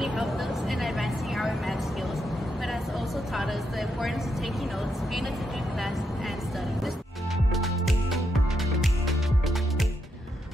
only helped us in advancing our math skills, but has also taught us the importance of taking notes, paying attention in class, and studying.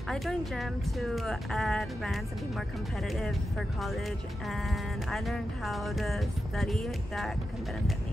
I joined JEM to advance and be more competitive for college, and I learned how to study that can benefit me.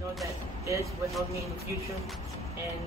know that this will help me in the future and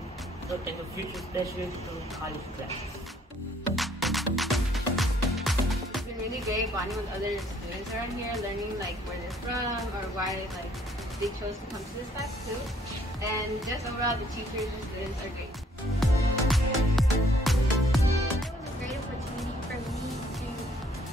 the, in the future, especially through college classes. Bonding with other students around here, learning like where they're from or why like they chose to come to this class too. And just overall, the teachers and students are great. It was a great opportunity for me to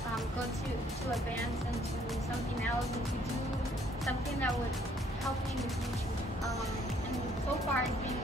um, go to, to advance into something else and to do something that would help me in the future. Um, and so far it's been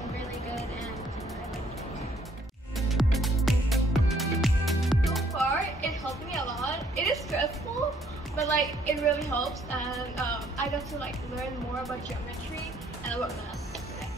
stressful, but like it really helps, and um, I got to like learn more about geometry and about math.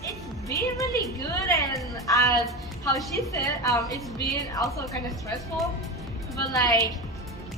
It's been really good and as how she said, um, it's been also kind of stressful, but like,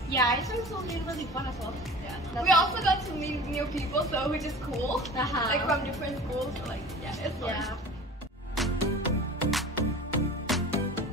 yeah, it's also been really fun as well. Yeah. We also got to meet new people, so which is cool. Uh-huh. Like from different schools, so like yeah, it's fun. Yeah.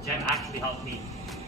JEM actually helped me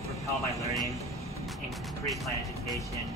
propel my learning, increase my education,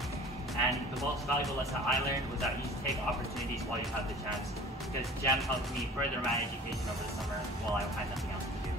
and the most valuable lesson I learned was that you take opportunities while you have the chance, because JEM helped me further my education over the summer while I had nothing else to do.